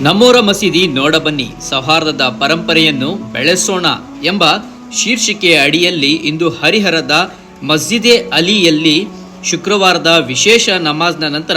ನಮ್ಮೂರ ಮಸೀದಿ ನೋಡಬನ್ನಿ ಸೌಹಾರ್ದದ ಪರಂಪರೆಯನ್ನು ಬೆಳೆಸೋಣ ಎಂಬ ಶೀರ್ಷಿಕೆಯ ಅಡಿಯಲ್ಲಿ ಇಂದು ಹರಿಹರದ ಮಸ್ಜಿದೆ ಅಲಿಯಲ್ಲಿ ಶುಕ್ರವಾರದ ವಿಶೇಷ ನಮಾಜ್ನ ನಂತರ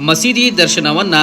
ಮಸೀದಿ ದರ್ಶನವನ್ನು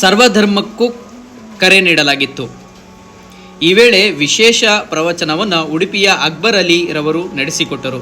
ಸರ್ವಧರ್ಮಕ್ಕೂ ಕರೆ ನೀಡಲಾಗಿತ್ತು. ಈ ವೇಳೆ ವಿಶೇಷ ಪ್ರವಚನವನ್ನು ಉಡುಪಿಯ ಅಕ್ಬರ್ ಅಲಿ ರವರು ನಡೆಸಿಕೊಟ್ಟರು.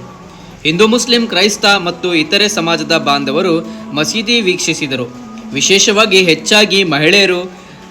ಹಿಂದೂ ಮುಸ್ಲಿಂ ಕ್ರೈಸ್ತ ಮತ್ತು ಇತರೆ ಸಮಾಜದ ಬಾಂಧವರು ಮಸೀದಿ ವೀಕ್ಷಿಸಿದರು. ವಿಶೇಷವಾಗಿ ಹೆಚ್ಚಾಗಿ ಮಹಿಳೆಯರು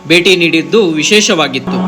ಭೇಟಿ ನೀಡಿದ್ದು ವಿಶೇಷವಾಗಿತ್ತು.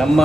ನಮ್ಮ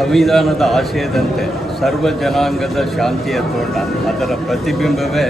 ಸಂವಿಧಾನದ ಆಶಯದಂತೆ ಸರ್ವ ಜನಾಂಗದ ಶಾಂತಿಯ ತೋಟ ಅದರ ಪ್ರತಿಬಿಂಬವೇ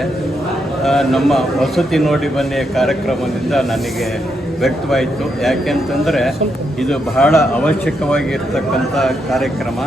ನಮ್ಮ ವಸತಿ ನೋಡಿ ಬನ್ನಿ ಕಾರ್ಯಕ್ರಮದಿಂದ ನನಗೆ ವ್ಯಕ್ತವಾಯಿತು. ಯಾಕೆಂತಂದರೆ, ಇದು ಬಹಳ ಅವಶ್ಯಕವಾಗಿರ್ತಕ್ಕಂಥ ಕಾರ್ಯಕ್ರಮ.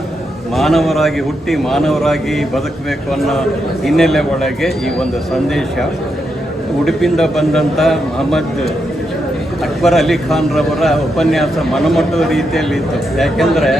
ಮಾನವರಾಗಿ ಹುಟ್ಟಿ ಮಾನವರಾಗಿ ಬದುಕಬೇಕು ಅನ್ನೋ ಹಿನ್ನೆಲೆ ಒಳಗೆ ಈ ಒಂದು ಸಂದೇಶ. ಉಡುಪಿಂದ ಬಂದಂಥ ಮೊಹಮ್ಮದ್ ಅಕ್ಬರ್ ಅಲಿ ಖಾನ್ರವರ ಉಪನ್ಯಾಸ ಮನಮಟ್ಟದ ರೀತಿಯಲ್ಲಿತ್ತು ಯಾಕೆಂದರೆ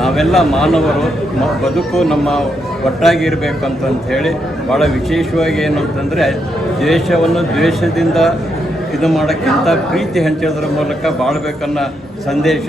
ನಾವೆಲ್ಲ ಮಾನವರು ಬದುಕು ನಮ್ಮ ಒಟ್ಟಾಗಿರಬೇಕು ಅಂತಂತ ಹೇಳಿ ಭಾಳ ವಿಶೇಷವಾಗಿ ಏನು ಅಂತಂದರೆ ದ್ವೇಷವನ್ನು ದ್ವೇಷದಿಂದ ಇದು ಮಾಡೋಕ್ಕಿಂತ ಪ್ರೀತಿ ಹಂಚೋದ್ರ ಮೂಲಕ ಬಾಳ್ಬೇಕನ್ನೋ ಸಂದೇಶ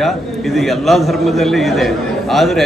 ಇದು ಎಲ್ಲ ಧರ್ಮದಲ್ಲಿ ಇದೆ. ಆದರೆ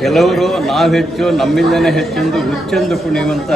ಕೆಲವರು ನಾವು ಹೆಚ್ಚು, ನಮ್ಮಿಂದನೇ ಹೆಚ್ಚೆಂದು ಹುಚ್ಚೆಂದು ಕುಣಿಯುವಂಥ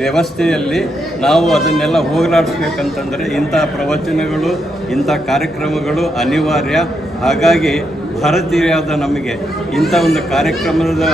ವ್ಯವಸ್ಥೆಯಲ್ಲಿ ನಾವು ಅದನ್ನೆಲ್ಲ ಹೋಗಲಾಡಿಸ್ಬೇಕಂತಂದರೆ ಇಂಥ ಪ್ರವಚನಗಳು, ಇಂಥ ಕಾರ್ಯಕ್ರಮಗಳು ಅನಿವಾರ್ಯ. ಹಾಗಾಗಿ ಭಾರತೀಯರಾದ ನಮಗೆ ಇಂಥ ಒಂದು ಕಾರ್ಯಕ್ರಮದ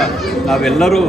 ನಾವೆಲ್ಲರೂ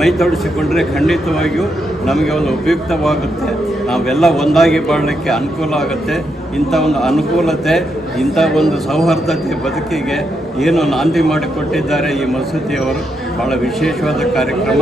ಮೈ ತೊಡಸಿಕೊಂಡ್ರೆ ಖಂಡಿತವಾಗಿಯೂ ನಮಗೆ ಒಂದು ಉಪಯುಕ್ತವಾಗುತ್ತೆ. ನಾವೆಲ್ಲ ಒಂದಾಗಿ ಬಾಳಲಿಕ್ಕೆ ಅನುಕೂಲ ಆಗುತ್ತೆ. ಇಂಥ ಒಂದು ಅನುಕೂಲತೆ, ಇಂಥ ಒಂದು ಸೌಹಾರ್ದತೆ ಬದುಕಿಗೆ ಏನು ನಾಂದಿ ಮಾಡಿಕೊಟ್ಟಿದ್ದಾರೆ ಈ ಮಸೂತಿಯವರು ಭಾಳ ವಿಶೇಷವಾದ ಕಾರ್ಯಕ್ರಮ.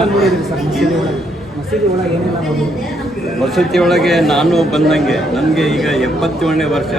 ಮಸೀದಿ ಒಳಗೆ ನಾನು ಬಂದಂಗೆ ನನಗೆ ಈಗ ಎಪ್ಪತ್ತೇಳನೇ ವರ್ಷ.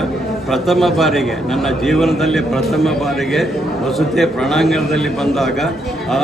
ಪ್ರಥಮ ಬಾರಿಗೆ, ನನ್ನ ಜೀವನದಲ್ಲಿ ಪ್ರಥಮ ಬಾರಿಗೆ ವಸತಿ ಪ್ರಣಾಂಗಣದಲ್ಲಿ ಬಂದಾಗ ಆ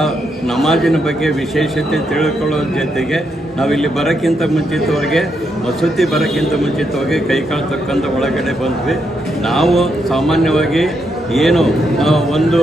ನಮಾಜಿನ ಬಗ್ಗೆ ವಿಶೇಷತೆ ತಿಳ್ಕೊಳ್ಳೋ ಜೊತೆಗೆ ನಾವಿಲ್ಲಿ ಬರೋಕ್ಕಿಂತ ಮುಂಚಿತವಾಗಿ ವಸತಿ ಬರೋಕ್ಕಿಂತ ಮುಂಚಿತವಾಗಿ ಕೈಕಾಲು ತಕ್ಕಂತ ಒಳಗಡೆ ಬಂದ್ವಿ. ನಾವು ಸಾಮಾನ್ಯವಾಗಿ ಏನು ಒಂದು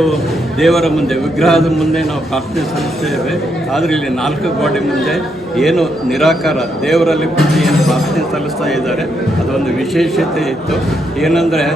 ದೇವರ ಮುಂದೆ, ವಿಗ್ರಹದ ಮುಂದೆ ನಾವು ಪ್ರಾರ್ಥನೆ ಸಲ್ಲಿಸ್ತೇವೆ ಆದರೆ ಇಲ್ಲಿ ನಾಲ್ಕು ಗೋಡೆ ಮುಂದೆ ಏನು ನಿರಾಕಾರ, ದೇವರಲ್ಲಿ ಪ್ರತಿ ಏನು ಪ್ರಾರ್ಥನೆ ಸಲ್ಲಿಸ್ತಾ ಇದ್ದಾರೆ, ಅದೊಂದು ವಿಶೇಷತೆ ಇತ್ತು. ಏನಂದರೆ,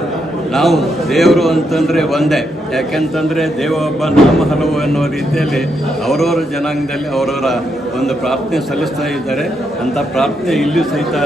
ನಾವು ದೇವರು ಅಂತಂದರೆ ಒಂದೇ. ಯಾಕೆಂತಂದರೆ, ದೇವ ಒಬ್ಬ ನಾಮ ಹಲವು ಅನ್ನೋ ರೀತಿಯಲ್ಲಿ ಅವರವರ ಜನಾಂಗದಲ್ಲಿ ಅವರವರ ಒಂದು ಪ್ರಾರ್ಥನೆ ಸಲ್ಲಿಸ್ತಾ ಇದ್ದಾರೆ. ಅಂಥ ಪ್ರಾರ್ಥನೆ ಇಲ್ಲೂ ಸಹಿತ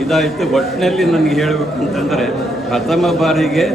ಇದಾಯಿತು. ಒಟ್ಟಿನಲ್ಲಿ ನನಗೆ ಹೇಳಬೇಕು ಅಂತಂದರೆ ಪ್ರಥಮ ಬಾರಿಗೆ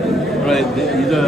ಇದು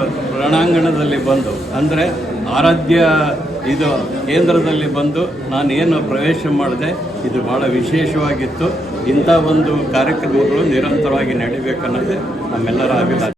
ರಣಾಂಗಣದಲ್ಲಿ ಬಂದು, ಅಂದರೆ ಆರಾಧ್ಯ ಇದು ಕೇಂದ್ರದಲ್ಲಿ ಬಂದು ನಾನೇನು ಪ್ರವೇಶ ಮಾಡಿದೆ, ಇದು ಭಾಳ ವಿಶೇಷವಾಗಿತ್ತು. ಇಂಥ ಒಂದು ಕಾರ್ಯಕ್ರಮಗಳು ನಿರಂತರವಾಗಿ ನಡಿಬೇಕನ್ನೋದೇ ನಮ್ಮೆಲ್ಲರ ಅಭಿಲಾಷೆ.